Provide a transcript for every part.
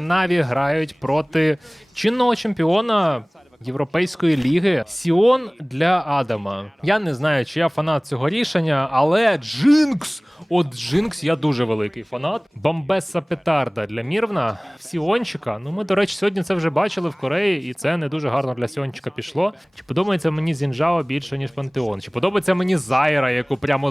Наві грають проти чинного чемпіона Європейської ліги Сіон для Адама. Я не знаю, чи я фанат цього рішення, але Джинкс! От Джинкс я дуже великий фанат. Бомбеса петарда для Мірвна Сіончика. Ну ми, до речі, сьогодні це вже бачили в Кореї, і це не дуже гарно для Сіончика пішло. Чи подобається мені Зінжао більше, ніж Пантеон? Чи подобається мені Зайра, яку прямо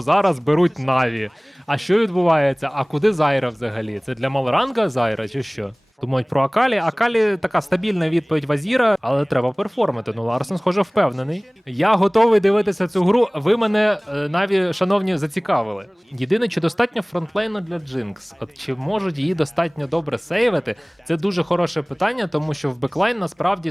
зараз беруть Наві? А що відбувається? А куди Зайра взагалі? Це для Малранга Зайра чи що? Думають про Акалі. Акалі така стабільна відповідь Вазіра, але треба перформити. Ну, Ларсен, схоже, впевнений. Я готовий дивитися цю гру. Ви мене е, наві, шановні, зацікавили. Єдине, чи достатньо фронтлейну для Джинкс? От чи можуть її достатньо добре сейвити? Це дуже хороше питання, тому що в беклайн насправді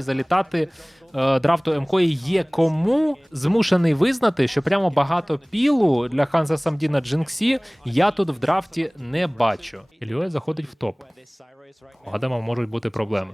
залітати е, драфту МК є кому змушений визнати, що прямо багато пілу для Ханса Самді на Джинксі я тут в драфті не бачу. Ілює заходить в топ. У Адама можуть бути проблеми.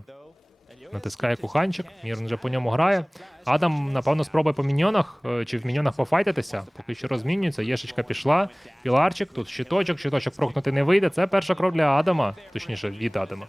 Натискає куханчик, Мірн вже по ньому грає. Адам, напевно, спробує по міньйонах е, чи в міньонах пофайтитися. Поки що розмінюється. Єшечка пішла. Піларчик, тут щиточок, щиточок прохнути не вийде. Це перша кров для Адама, точніше, від Адама.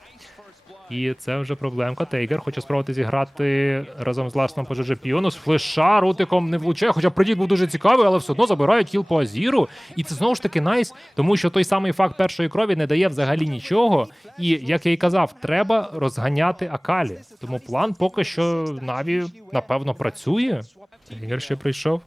І це вже проблемка. Тейгер хоче спробувати зіграти разом з Ларсоном по GG Піону. З флеша рутиком не влучає, хоча придіт був дуже цікавий, але все одно забирають кіл по Азіру. І це знову ж таки найс, тому що той самий факт першої крові не дає взагалі нічого. І як я і казав, треба розганяти Акалі. Тому план поки що Наві напевно працює. Тейгер ще прийшов.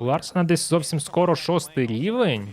У Ларсона десь зовсім скоро шостий рівень.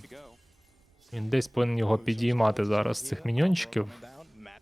Він десь повинен його підіймати зараз цих міньйончиків.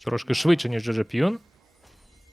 Трошки швидше, ніж Джеджа П'юн.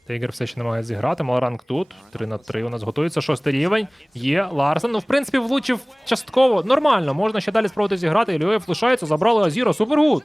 Тейгер все ще намагається зіграти. Малоранг тут. 3 на 3 у нас готується. Шостий рівень. Є Ларсен. Ну, в принципі, влучив частково. Нормально. Можна ще далі спробувати зіграти. Ілюєв лишається. Забрали Азіра. Супергуд.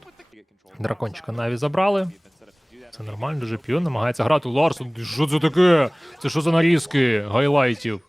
Дракончика Наві забрали. Це нормально. Джеджа П'юн намагається грати. Ларсен. Що це таке? Це що за нарізки гайлайтів?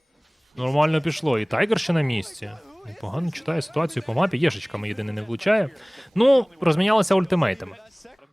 Нормально пішло. І Тайгер ще на місці. Непогано читає ситуацію по мапі. Єшечками єдине не влучає. Ну, розмінялися ультимейтами.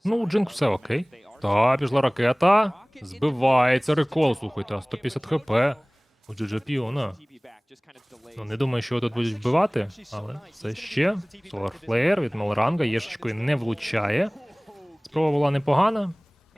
Ну, у Джинк все окей. Та, пішла ракета. Збивається рекол, слухайте, 150 хп. У Джиджа Піона. Ну, не думаю, що тут будуть вбивати, але це ще. Flare від Малранга єшечкою не влучає. Спроба була непогана.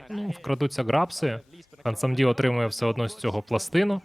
Ну, вкрадуться грапси. Хансамді отримує все одно з цього пластину.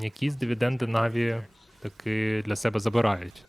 Якісь дивіденди Наві таки для себе забирають.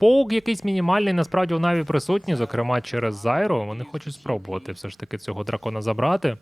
Поук якийсь мінімальний, насправді у Наві присутній, зокрема через Зайро. Вони хочуть спробувати все ж таки цього дракона забрати.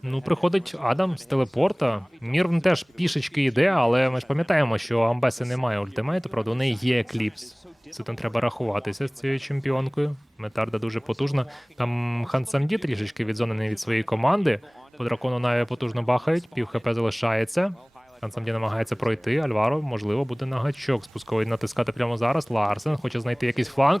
Ну, приходить Адам з телепорта. Мірвн теж пішечки йде, але ми ж пам'ятаємо, що Амбеси немає ультимейту, правда, у неї є екліпс. Це там треба рахуватися з цією чемпіонкою. Метарда дуже потужна. Там Хан Самді трішечки відзонений від своєї команди. По дракону Наві потужно бахають, пів хп залишається. Хан Самді намагається пройти. Альваро, можливо, буде на гачок спусковий натискати прямо зараз. Ларсен хоче знайти якийсь фланг.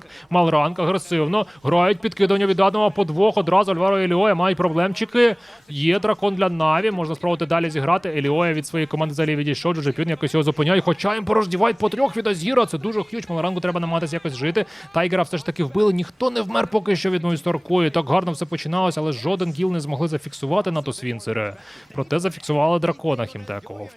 Малранг агресивно. Грають підкидання від одного по двох. Одразу Альваро і Еліоя мають проблемчики. Є дракон для Наві. Можна спробувати далі зіграти. Еліоя від своєї команди взагалі відійшов. Джуджа Пюн якось його зупиняє. Хоча їм порождівають по трьох від Азіра. Це дуже х'юч. Малрангу треба намагатися якось жити. Тайгера все ж таки вбили. Ніхто не вмер поки що від Нойсторкою. Так гарно все починалося, але жоден кіл не змогли зафіксувати на Тосвінцере. Проте зафіксували дракона Хімтекого. В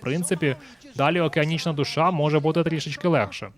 принципі, далі океанічна душа може бути трішечки легше.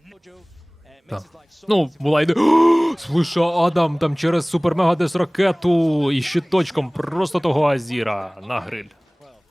Так. Ну, була йде. Слиша Адам там через супермега дес ракету і щиточком просто того Азіра на гриль.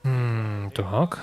м так.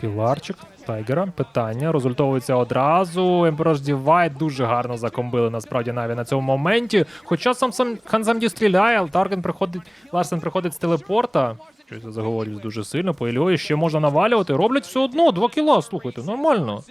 Піларчик, Тайгера, питання. Розультовується одразу. Emperor's Divide дуже гарно закомбили насправді навіть на цьому моменті. Хоча сам сам Хансамді стріляє, але Тарген приходить, Ларсен приходить з телепорта. Щось я заговорюсь дуже сильно. По Ільої ще можна навалювати. Роблять все одно, два кіла, слухайте, нормально.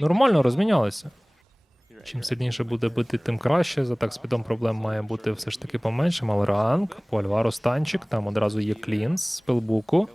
Нормально розмінялися. Чим сильніше буде бити, тим краще. За так спідом проблем має бути все ж таки поменше. Малранг, по Альваро станчик, там одразу є клінс з пилбуку.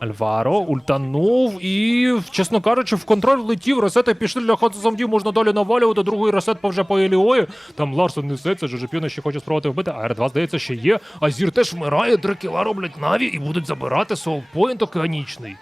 Альваро ультанув і, чесно кажучи, в контроль влетів. Ресети пішли для Хатсу Самдів, можна далі навалювати. Другий ресет вже по Еліої. Там Ларсон несеться, Жожепіна ще хоче спробувати вбити. А Р2, здається, ще є. Азір теж вмирає, дракіла роблять наві і будуть забирати соулпоінт океанічний.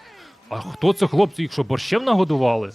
А хто це хлопці? Їх що борщем нагодували?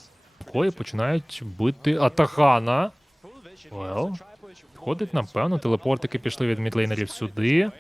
Кої починають бити Атахана. Well, Ходить, напевно, телепортики пішли від мідлейнерів сюди.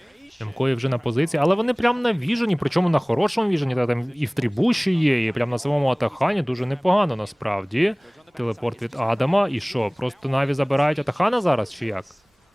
Мкої вже на позиції, але вони прям на віжені, причому на хорошому віжені. Та там і в трібуші є, і прям на самому Атахані дуже непогано насправді. Телепорт від Адама. І що, просто наві забирають Атахана зараз чи як?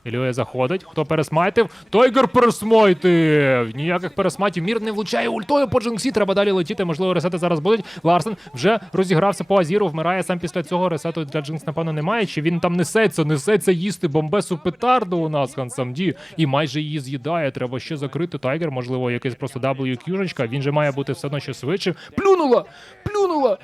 Ілює заходить. Хто пересмайтив? Тайгер пересмайтив! Ніяких пересмайтів. Мір не влучає ультою по Джинксі. Треба далі летіти. Можливо, ресети зараз будуть. Ларсен вже розігрався по Азіру. Вмирає сам після цього. Ресету для Джинкс, напевно, немає. Чи він там несеться? Несеться їсти бомбесу петарду у нас Хансамді. І майже її з'їдає. Треба ще закрити. Тайгер, можливо, якийсь просто WQ-шечка. Він же має бути все одно ще швидше. Плюнула! Плюнула!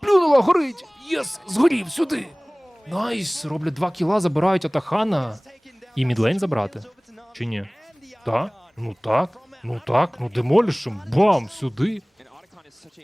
Плюнула! Горить! Єс! Згорів сюди! Найс! Роблять два кіла, забирають Атахана. І мідлейн забрати? Чи ні? Так? Ну так. Ну так, ну демолішем. Бам! Сюди.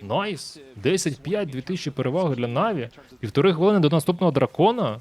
Найс. 10-5, 2000 переваги для Наві. Півтори хвилини до наступного дракона.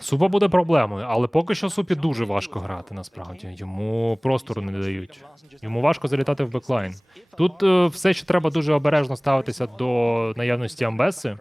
Супа буде проблемою, але поки що супі дуже важко грати насправді. Йому простору не дають. Йому важко залітати в беклайн. Тут е, все ще треба дуже обережно ставитися до наявності амбеси.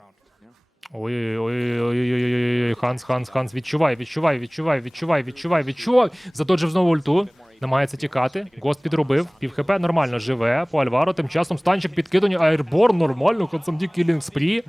Ой, ой, ой, ой, ой, ой, ой, Ханс, Ханс, Ханс, відчувай, відчувай, відчувай, відчувай, відчувай, відчувай. Задоджив знову ульту. Намагається тікати. Гост підробив. Пів хп нормально живе. По Альваро. Тим часом станчик підкидання. Аерборн нормально. Консамді кілінг спрі.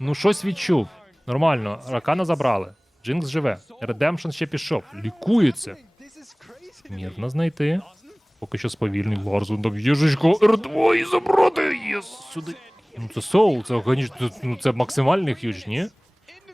Ну щось відчув. Нормально. Ракана забрали. Джинкс живе. Редемпшн ще пішов. Лікується. Мірно знайти. Поки що сповільний їжечко R2 і забрати. Єс, сюди. Ну це соул, це це- ну, це максимальний хюч, ні?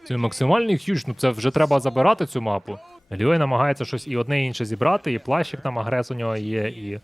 Це максимальний хюч, ну це вже треба забирати цю мапу. Льой намагається щось і одне і інше зібрати, і плащик там агрес у нього є, і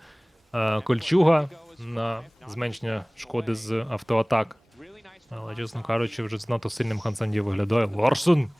е, кольчуга на зменшення шкоди з автоатак. Але, чесно кажучи, вже занадто сильним Хансанді виглядає. Ларсон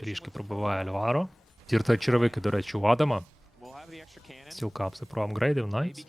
трішки пробиває Альваро. Тірта черевики, до речі, у Адама. Стілкапси про апгрейдив, найс.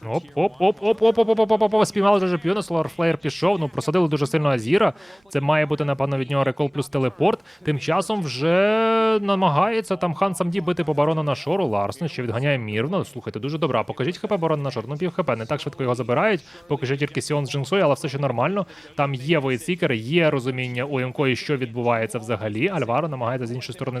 Оп, оп, оп, оп, оп, оп, оп, оп, оп, оп, спіймали вже Жепіона, Соларфлеєр пішов, ну просадили дуже сильно Азіра. Це має бути, напевно, від нього рекол плюс телепорт. Тим часом вже намагається там хан Самді бити по барону на шору. Ларсен ще відганяє мірно. Слухайте, дуже добра. Покажіть хп барон на шор. Ну пів хп, не так швидко його забирають. Що тільки Сіон з Джинсою, але все ще нормально. Там є воїцікер, є розуміння у Мкої, що відбувається взагалі. Альваро намагається з іншої сторони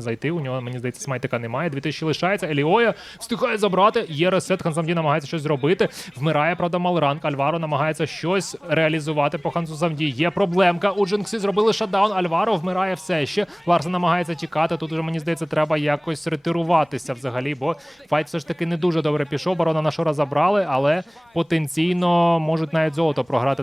зайти. У нього, мені здається, смайтика немає. 2000 лишається. Еліоя встигає забрати. Є ресет. Хан Самді намагається щось зробити. Вмирає, правда, Малранг. Альваро намагається щось реалізувати по Хансу Самді. Є проблемка. У Джинксі зробили шатдаун. Альваро вмирає все ще. Ларсен намагається тікати. Тут уже мені здається, треба якось ретируватися взагалі, бо файт все ж таки не дуже добре пішов. Барона Нашора забрали, але потенційно можуть навіть золото програти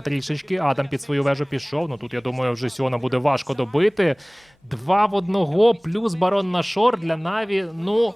трішечки. Адам під свою вежу пішов. Ну тут я думаю, вже Сіона буде важко добити. Два в одного плюс барон Нашор для Наві. Ну.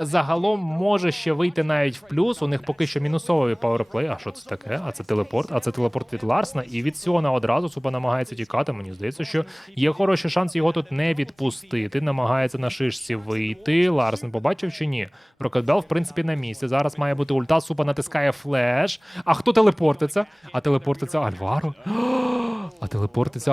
Загалом може ще вийти навіть в плюс. У них поки що мінусовий пауерплей. А що це таке? А це телепорт. А це телепорт від Ларсна. І від Сіона одразу Супа намагається тікати. Мені здається, що є хороший шанс його тут не відпустити. Намагається на шишці вийти. Ларсен побачив чи ні? Рокетбел, в принципі, на місці. Зараз має бути ульта. Супа натискає флеш. А хто телепортиться? А телепортиться Альваро. А телепортиться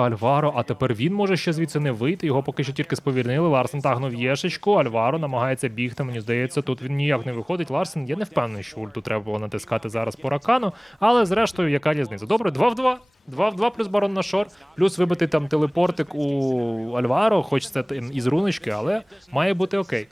Альваро, а тепер він може ще звідси не вийти. Його поки що тільки сповільнили. Ларсен тагнув єшечку. Альваро намагається бігти. Мені здається, тут він ніяк не виходить. Ларсен, я не впевнений, що ульту треба було натискати зараз по ракану. Але зрештою, яка різниця? Добре, 2 в 2. 2 в 2 плюс барон на шор, плюс вибитий там телепортик у Альваро, хоч це із руночки, але має бути окей.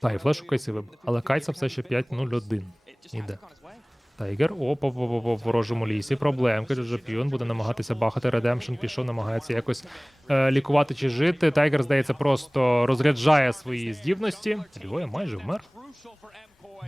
Та, і флеш у Кайсі вибив. Але Кайса все ще 5-0-1. Іде. Тайгер, оп, оп, оп, оп, оп, в ворожому лісі. Проблемка. Джапіон буде намагатися бахати. Редемпшн пішов, намагається якось е, лікувати чи жити. Тайгер, здається, просто розряджає свої здібності. Львоя майже вмер.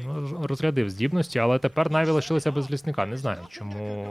Ну, роз- розрядив здібності, але тепер Наві лишилися без лісника. Не знаю, чому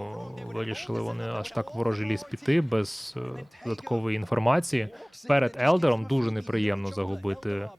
вирішили вони аж так ворожий ліс піти без е, додаткової інформації. Перед Елдером дуже неприємно загубити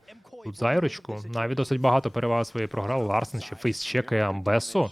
тут зайрочку. Наві досить багато переваг своєї програли. Ларсен ще фейс-чекає Амбесо.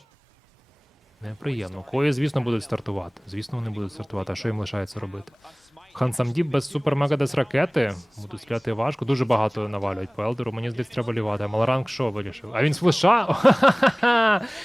Неприємно. Кої, звісно, будуть стартувати. Звісно, вони будуть стартувати. А що їм лишається робити? Хансамдіб без супер мегадес ракети. Будуть стріляти важко. Дуже багато навалюють по елдеру. Мені здається, треба лівати. А Малоранг що вирішив? А він з флеша?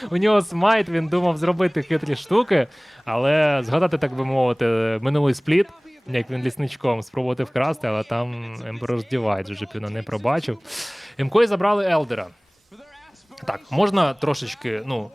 У нього смайт, він думав зробити хитрі штуки, але згадати, так би мовити, минулий спліт. Як він лісничком спробувати вкрасти, але там здівається, вже піна не пробачив. МКО забрали Елдера. Так, можна трошечки, ну,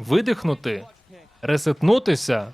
видихнути, ресетнутися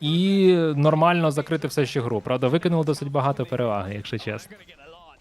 і нормально закрити все ще гру. Правда, викинули досить багато переваги, якщо чесно.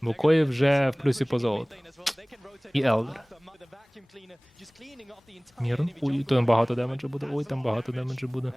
Букої вже в плюсі по золоту. І Елдер. Мірн. Ой, там багато демеджу буде. Ой, там багато демеджу буде.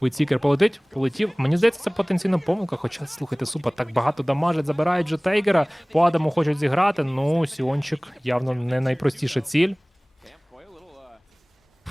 Ой, цікер полетить, полетів. Мені здається, це потенційна помилка. Хоча, слухайте, супа, так багато дамажить, забирають же Тейгера. По Адаму хочуть зіграти. Ну, Сіончик явно не найпростіша ціль.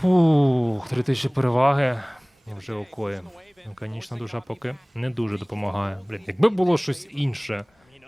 Фух, 3000 переваги. І вже окої. Ну, Конечно, душа поки не дуже допомагає. Блін, якби було щось інше.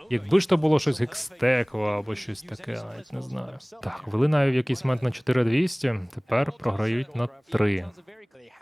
Якби ж то було щось гекстекове або щось таке, навіть не знаю. Так, вели навіть в якийсь момент на 4200, тепер програють на 3.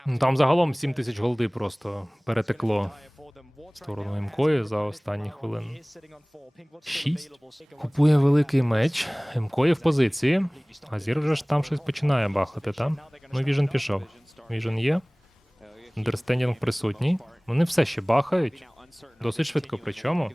Ну, Там загалом 7 тисяч голди просто перетекло сторону МКої за останні хвилини. Шість. Купує великий меч, МКої в позиції. А Зір вже ж там щось починає бахати, та? Ну, Віжен пішов. Віжен є. Андерстендінг присутній. Вони все ще бахають. Досить швидко, причому.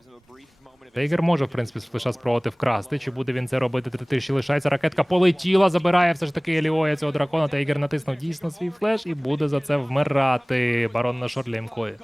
Тейгер може, в принципі, з флеша спробувати вкрасти. Чи буде він це робити? Три тиші лишається. Ракетка полетіла, забирає все ж таки Еліоя цього дракона. Тейгер натиснув дійсно свій флеш і буде за це вмирати. Барон на шорт для МКої.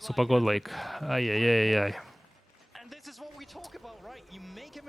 Супа лайк. Ай-яй-яй-яй.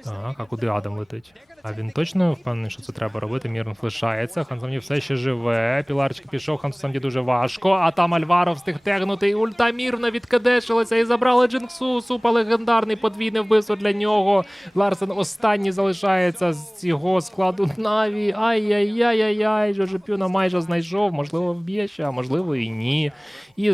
Так, а куди Адам летить? А він точно впевнений, що це треба робити. Мірн флешається. Хансамді все ще живе. Піларчик пішов, Хансамді дуже важко. А там Альваро встиг тегнути. І ульта Мірна відкадешилася і забрали Джинксу. Супа легендарний подвійне вбивство для нього. Ларсен останній залишається з цього складу Наві. Ай-яй-яй-яй-яй. Жожепюна майже знайшов. Можливо, вб'є ще, а можливо і ні. І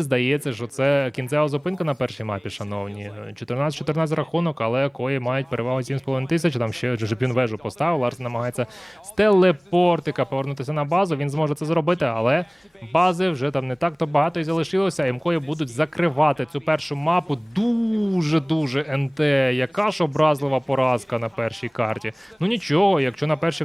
здається, що це кінцева зупинка на першій мапі, шановні. 14-14 рахунок, але кої мають перевагу 7,5 тисяч. Там ще Джожепюн вежу поставив. Ларс намагається з телепортика повернутися на базу. Він зможе це зробити, але бази вже там не так то багато і залишилося. МКої будуть закривати цю першу мапу. Дуже дуже НТ. Яка ж образлива поразка на першій карті. Ну нічого, якщо на першій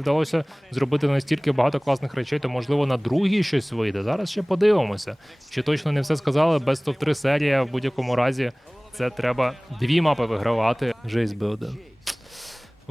вдалося зробити настільки багато класних речей, то можливо на другій щось вийде. Зараз ще подивимося. Чи точно не все сказали? Без топ 3 серія в будь-якому разі. Це треба дві мапи вигравати. Жесть Билден.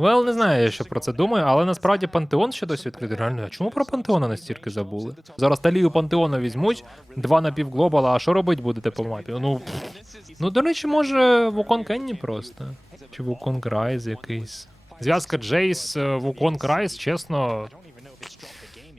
Вел, не знаю, я що про це думаю, але насправді пантеон ще досі відкритий. Реально, а чому про пантеона настільки забули? Зараз талію пантеона візьмуть, два на півглобала, а що робить будете по мапі? Ну, пф. ну до речі, може Вукон Кенні просто. Чи Вукон Райз якийсь. Зв'язка Джейс, е, Вукон Райз, чесно.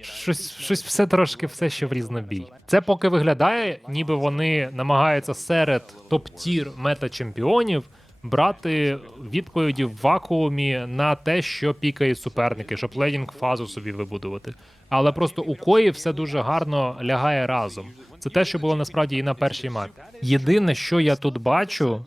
Щось, щось все трошки все ще в різнобій. Це поки виглядає, ніби вони намагаються серед топ-тір мета-чемпіонів брати відповіді в вакуумі на те, що пікають суперники, щоб лейдінг фазу собі вибудувати. Але просто у кої все дуже гарно лягає разом. Це те, що було насправді і на першій мапі. Єдине, що я тут бачу,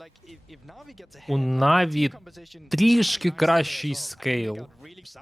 у Наві трішки кращий скейл.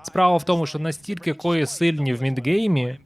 Справа в тому, що настільки кої сильні в мідгеймі,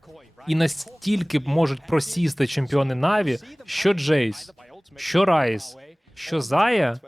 і настільки можуть просісти чемпіони Наві, що Джейс, що Райс, що Зая,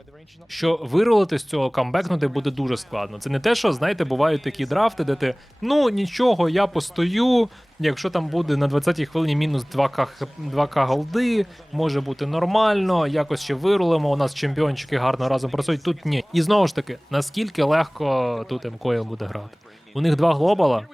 що вирулити з цього камбекнути буде дуже складно. Це не те, що знаєте, бувають такі драфти, де ти ну нічого, я постою. Якщо там буде на 20-й хвилині мінус 2к, 2к голди, може бути нормально, якось ще вирулимо. У нас чемпіончики гарно разом працюють. Тут ні. І знову ж таки, наскільки легко тут МКО буде грати. У них два глобала.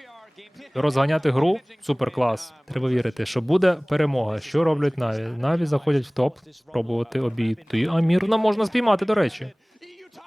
Розганяти гру супер клас. Треба вірити, що буде перемога. Що роблять Наві? Наві заходять в топ, спробувати обійти. А мірно можна спіймати, до речі.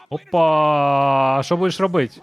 Опа! Що будеш робити?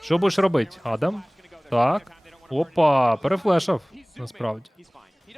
Що будеш робити? Адам? Так. Опа, перефлешав. Насправді.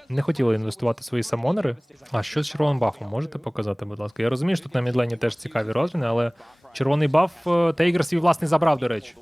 Не хотіли інвестувати свої самонери. А що з червоним бафом? Можете показати, будь ласка? Я розумію, що тут на мідлені теж цікаві розміни, але червоний баф е, Тейгер свій власний забрав, до речі.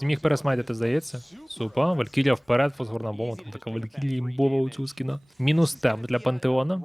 Зміг пересмайдити, здається. Супа. Валькірія вперед, фосфорна бомба. Там така Валькірія імбова у цю скіна. Мінус темп для пантеона.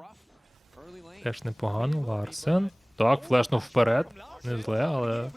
Теж непогано. Ларсен. Так, флешнув вперед. Не зле, але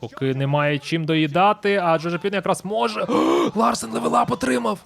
поки немає чим доїдати, а Джожепін якраз може. Ларсен левелап отримав.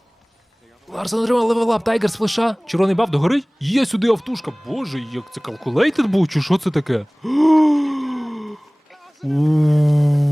Ларсен отримав левелап, Тайгер з флеша. Червоний баф догорить. Є сюди автушка. Боже, як це калкулейтед був, чи що це таке?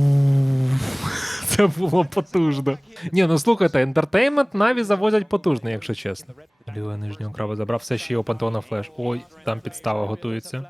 Це було потужно. Ні, ну слухайте, ентертеймент наві завозять потужно, якщо чесно. Ліва нижнього краба забрав все ще його пантеона флеш. Ой, там підстава готується.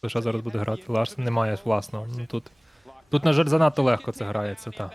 Флеша зараз буде грати. Ларсен немає власного. Ну тут. Тут, на жаль, занадто легко це грається, так.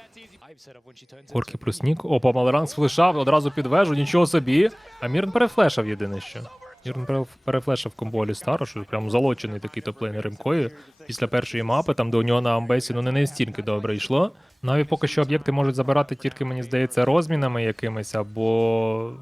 Орки плюс нік. Опа, Малеранг сфлешав одразу під вежу, нічого собі. А Мірн перефлешав єдине що. Пере- перефлешив комболі Старо, що прям залочений такий топлейнер Імкою. Після першої мапи, там де у нього на Амбесі ну не настільки добре йшло. Навіть поки що об'єкти можуть забирати тільки, мені здається, розмінами якимись або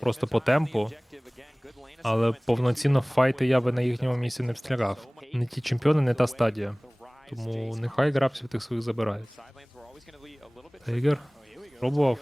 просто по темпу. Але повноцінно файти я би на їхньому місці не встрягав. Не ті чемпіони, не та стадія. Тому нехай грабсів тих своїх забирають. Тейгер пробував.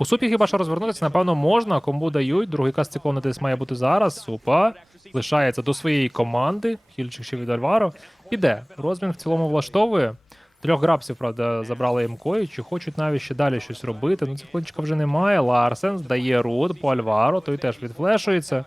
По супі хіба що розвернутися, напевно, можна. Кому дають. Другий каст циклони десь має бути зараз. Супа. Лишається до своєї команди. Хільчик ще від Альваро. Піде. Розмін в цілому влаштовує. Трьох грабсів, правда, забрали мкою. Чи хочуть навіть ще далі щось робити? Ну, циклончика вже немає. Ларсен здає рут по Альваро, той теж відфлешується.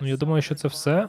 Ну, я думаю, що це все.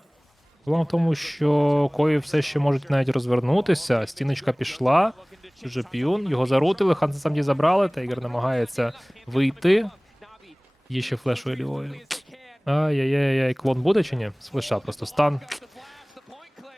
Проблема в тому, що кої все ще можуть навіть розвернутися. Стіночка пішла. Вже піон, його зарутили, Ханса самді забрали, Тайгер намагається вийти. Є ще флеш у Еліої. Ай-яй-яй, клон буде чи ні? З флеша просто стан.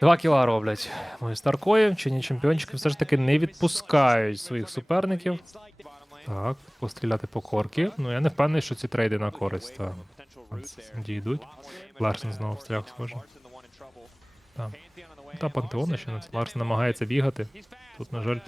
Два кіла роблять. Мої старкої, чи ні чемпіончики все ж таки не відпускають своїх суперників. Так, постріляти по корки. Ну я не впевнений, що ці трейди на користь. Так. Самді йдуть. Ларсен знову встряг, схоже. Так. Та пантеона ще на Ларсен намагається бігати. Тут, на жаль,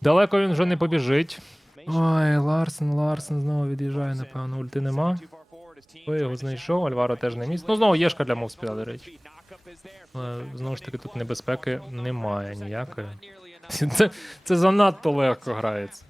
далеко він вже не побіжить. Ой, Ларсен, Ларсен знову від'їжджає, напевно, ульти нема. Хто його знайшов, Альваро теж не місць. Ну, знову єшка для мовспіда, до речі. Але знову ж таки тут небезпеки немає ніякої. Це, це занадто легко грається.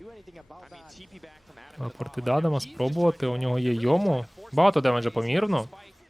Порти Адама спробувати. У нього є йому. Багато демеджа помірно.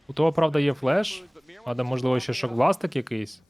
У того, правда, є флеш. Адам, можливо, ще шокбластик якийсь.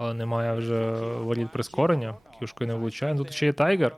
Але немає вже воріт прискорення. Кюшкою не влучає. Тут ще є тайгер.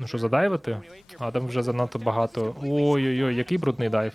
Ну що, задайвити? Адам вже занадто багато. Ой-ой-ой, який брудний дайв.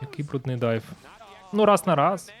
Який брудний дайв. Ну, раз на раз.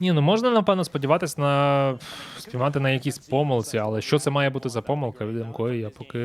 Ні, ну можна, напевно, сподіватися на спіймати на якісь помилці, але що це має бути за помилка від я поки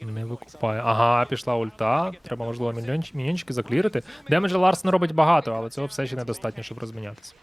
не викупаю. Ага, пішла ульта. Треба, можливо, міньончики заклірити. Демеджа Ларсен робить багато, але цього все ще недостатньо, щоб розмінятися.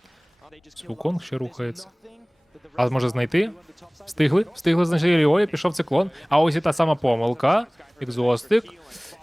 Свуконг ще рухається. А може знайти? Встигли? Встигли знайти Ріої, пішов циклон. А ось і та сама помилка. Екзостик.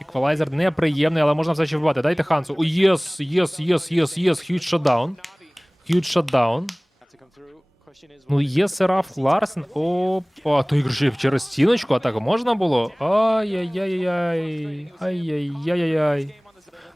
Еквалайзер неприємний, але можна все ще вбивати. Дайте Хансу. О, єс, єс, єс, єс, єс. Хьюдж шатдаун. Хьюдж шатдаун. Ну, є Сераф Ларсен. Опа, той жив через стіночку, а так можна було? Ай-яй-яй-яй. Ай-яй-яй-яй.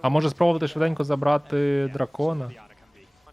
А може спробувати швиденько забрати дракона?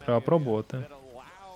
Треба пробувати.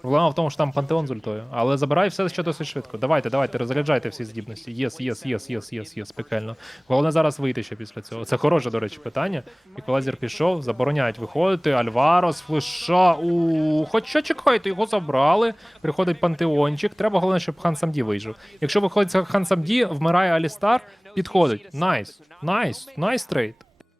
Проблема в тому, що там пантеон з ультою. Але забирай все ще досить швидко. Давайте, давайте, розряджайте всі здібності. Єс, єс, єс, єс, єс, єс, пекельно. Головне зараз вийти ще після цього. Це хороше, до речі, питання. Еквалайзер пішов, забороняють виходити. Альваро з флеша. У хоча чекайте, його забрали. Приходить пантеончик. Треба головне, щоб Хан Самді вийшов. Якщо виходить Хан Самді, вмирає Алістар, підходить. Найс, найс, найс трейд.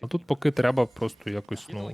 А тут поки треба просто якось, ну,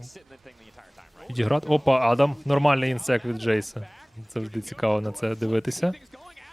Підіграти. Опа, Адам. Нормальний інсект від Джейса. Завжди цікаво на це дивитися.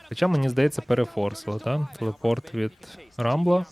Хоча мені здається, перефорсило, так? Телепорт від Рамбла.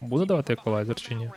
Буде давати еквалайзер чи ні?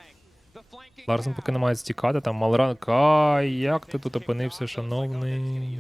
Ларсен поки не має стікати, там Малран. Кай, як ти тут опинився, шановний?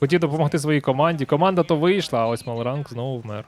Хотів допомогти своїй команді. Команда то вийшла, а ось Малранг знову вмер.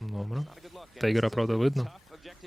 Добре. Тайгера, правда, видно.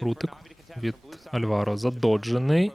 Рутик від Альваро задоджений.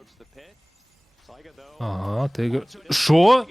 Ага, тигр. Що?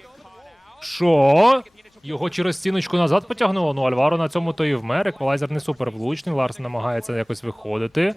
Що? Його через стіночку назад потягнуло. Ну, Альваро на цьому то і вмер. Еквалайзер не супер влучний. Ларс намагається якось виходити.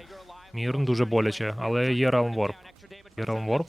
Мірн дуже боляче, але є Warp. Є Warp.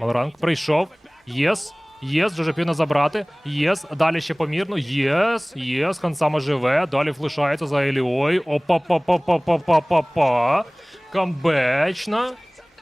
Малранг прийшов. Єс. Єс, Джожепіна забрати. Єс. Далі ще помірно. Єс. Єс. Хансама живе. Далі флешається за Еліой. Опа-па-па-па-па-па-па. Камбечна.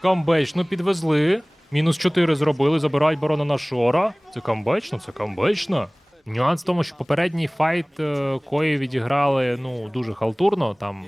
Камбечну підвезли. Мінус 4 зробили, забирають барона на Шора. Це камбечно, це камбечно. Нюанс в тому, що попередній файт е, кої відіграли ну дуже халтурно. Там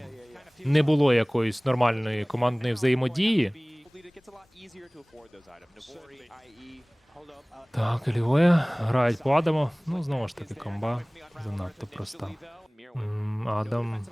не було якоїсь нормальної командної взаємодії. Так, Елівоя грають по Адаму. Ну, знову ж таки, комба занадто проста. Адам.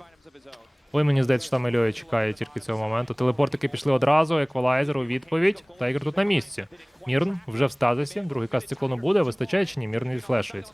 Ой, мені здається, що там Ельоя чекає тільки цього моменту. Телепортики пішли одразу, еквалайзер у відповідь. Тайгер тут на місці. Мірн вже в стазисі. Другий каст циклону буде. Вистачає чи ні? Мірн відфлешується.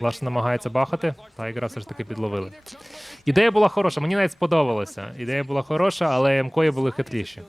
Лаш намагається бахати. Тайгера все ж таки підловили. Ідея була хороша, мені навіть сподобалося. Ідея була хороша, але МКої були хитріші.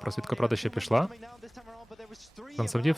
Просвідка, правда, ще пішла. Хансамді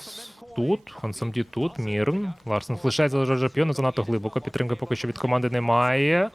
тут, Хансамді тут, Мірн. Ларсен флешається за Джорджа Піона занадто глибоко. Підтримки поки що від команди немає.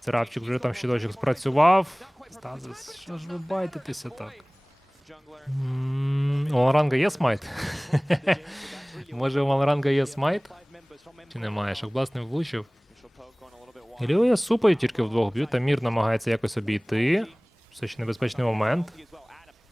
Царапчик вже там щиточок спрацював. Стазис, що ж ви байтитеся так? У Малоранга є смайт? Може у Малоранга є смайт? Чи немає? Шокбласт не влучив. Ілюя супою тільки вдвох б'ють, та Мір намагається якось обійти. Все ще небезпечний момент.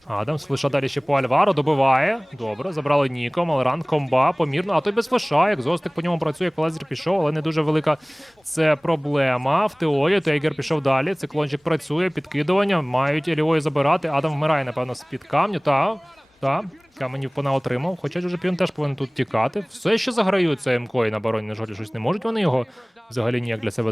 Адамс лише далі ще по Альваро добиває. Добре, забрали Ніко, Малран, комба, помірно, а той без флеша, як зостик по ньому працює, як Лазер пішов, але не дуже велика це проблема. В теорії Тейгер пішов далі. Циклончик працює, підкидування, мають Еліою забирати. Адам вмирає, напевно, з-під камню. Та, та, каменів вона отримав. Хоча Джужепіон теж повинен тут тікати. Все ще заграють це МК і на бароні на жолі щось не можуть вони його взагалі ніяк для себе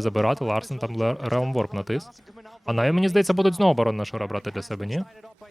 забирати. Ларсен там Реалмворп натис. А навіть, мені здається, будуть знову барон шора брати для себе, ні?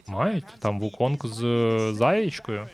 Мають. Там Вуконг з е, заєчкою.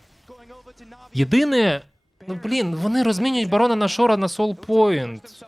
Єдине. Ну блін, вони розмінюють барона на шора на солпойнт.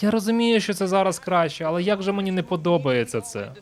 Я розумію, що це зараз краще, але як же мені не подобається це?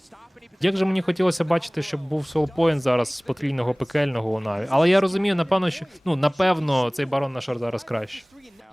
Як же мені хотілося бачити, щоб був солпойнт зараз з потрійного пекельного у Наві. Але я розумію, напевно, що ну напевно цей барон на шор зараз краще.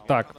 Так,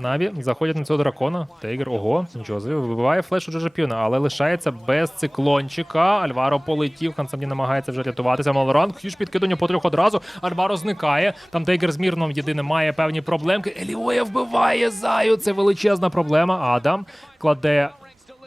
Наві заходять на цього дракона. Тейгер, ого, нічого вибиває флеш у Джожепіона, але лишається без циклончика. Альваро полетів, Хансамді намагається вже рятуватися. Малоран, хюж підкидання по трьох одразу. Альваро зникає. Там Тейгер з Мірном єдине має певні проблемки. Еліоя вбиває заю. Це величезна проблема. Адам кладе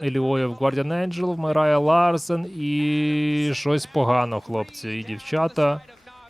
Еліоя в Guardian Angel, вмирає Ларсен і щось погано, хлопці і дівчата.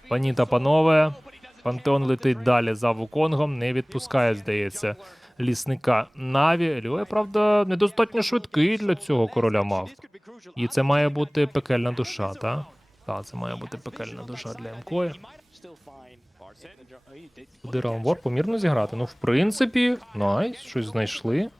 Пані та панове. Пантеон летить далі за Вуконгом, не відпускає, здається, лісника Наві. Еліоя, правда, недостатньо швидкий для цього короля мав. І це має бути пекельна душа, та? Так, це має бути пекельна душа для МКОя. Куди Раумвор помірно зіграти? Ну, в принципі, найс, щось знайшли.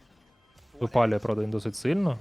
Випалює, правда, він досить сильно.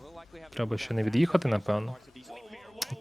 Треба ще не від'їхати, напевно.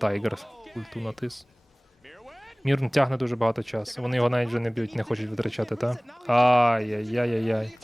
Тайгер ульту натис. Мірн тягне дуже багато часу. Вони його навіть вже не б'ють, не хочуть витрачати, та? Ай-яй-яй-яй.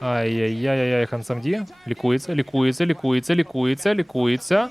Ай-яй-яй-яй-яй, Хансамді. Лікується, лікується, лікується, лікується, лікується.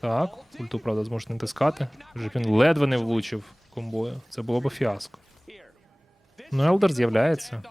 Так, ульту, правда, зможуть натискати. Вже він ледве не влучив комбою. Це було б фіаско. Ну, Елдер з'являється.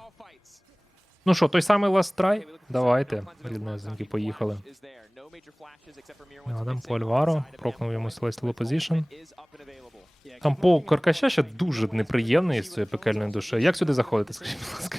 Ну що, той самий last try? Давайте, ріднесеньки, поїхали. Адам по Альваро, прокнув йому Celestial Opposition. Там по Каркаща ще дуже неприємний з цією пекельною душею. Як сюди заходити, скажіть, будь ласка?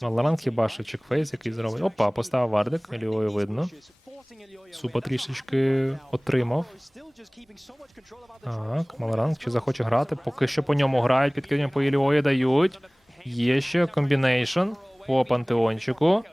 Малоран хіба що чекфейс, який зробить. Опа, поставив вардик, Еліою видно. Супа трішечки отримав. Так, Малоран чи захоче грати. Поки що по ньому грають, підкидання по Іліої дають. Є ще комбінейшн по пантеончику.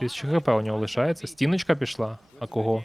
Тисяча хп у нього лишається. Стіночка пішла. А кого?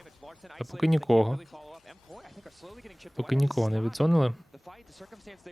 Та поки нікого. Поки нікого не відзонили.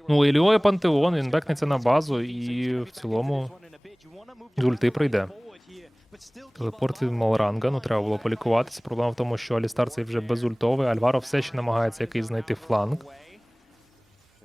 Ну, Іліоя Пантеон, він бекнеться на базу і в цілому з ульти прийде. Телепорт від Малоранга, ну треба було полікуватися. Проблема в тому, що Алістар цей вже безультовий, Альваро все ще намагається якийсь знайти фланг.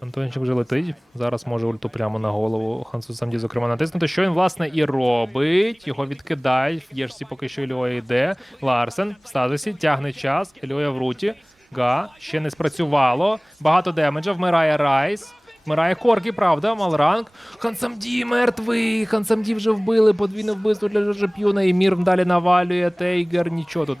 Антончик вже летить. Зараз може ульту прямо на голову Хансу Самді, зокрема, натиснути. Що він, власне, і робить. Його відкидають. В Єшці поки що Ільоя йде. Ларсен в статусі тягне час. Ільоя в руті. Га, ще не спрацювало. Багато демеджа, вмирає Райс. Вмирає Коркі, правда, Малранг. Хансамді мертвий. Хансамді вже вбили. Подвійне вбивство для Жоржа. І Мір далі навалює. Тейгер. Нічого тут,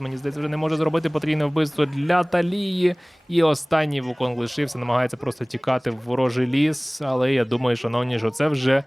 мені здається, вже не може зробити потрійне вбивство для Талії. І останній Вуконг лишився. Намагається просто тікати в ворожий ліс. Але я думаю, шановні, що це вже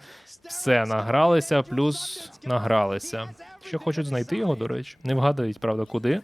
все. Награлися, плюс награлися. Ще хочуть знайти його, до речі. Не вгадають, правда, куди.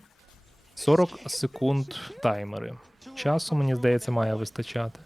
40 секунд таймери. Часу, мені здається, має вистачати.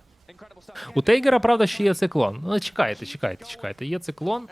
У Тейгера, правда, ще є циклон. Ну, чекайте, чекайте, чекайте. Є циклон,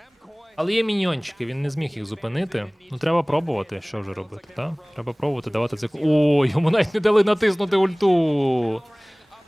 але є міньйончики, він не зміг їх зупинити. Ну, треба пробувати, що вже робити, так? Треба пробувати давати циклон. О, йому навіть не дали натиснути ульту.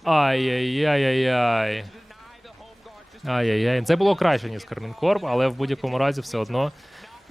Ай-яй-яй-яй-яй. Ай-яй-яй. Це було краще, ніж Кармінкорп, але в будь-якому разі все одно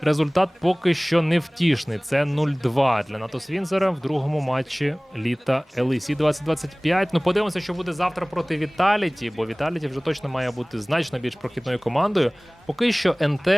результат поки що невтішний. Це 0-2 для НАТО Свінзера в другому матчі літа LEC 2025. Ну, подивимося, що буде завтра проти Віталіті, бо Віталіті вже точно має бути значно більш прохідною командою. Поки що НТ,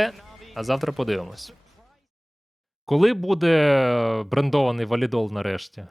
а завтра подивимось. Коли буде брендований валідол нарешті?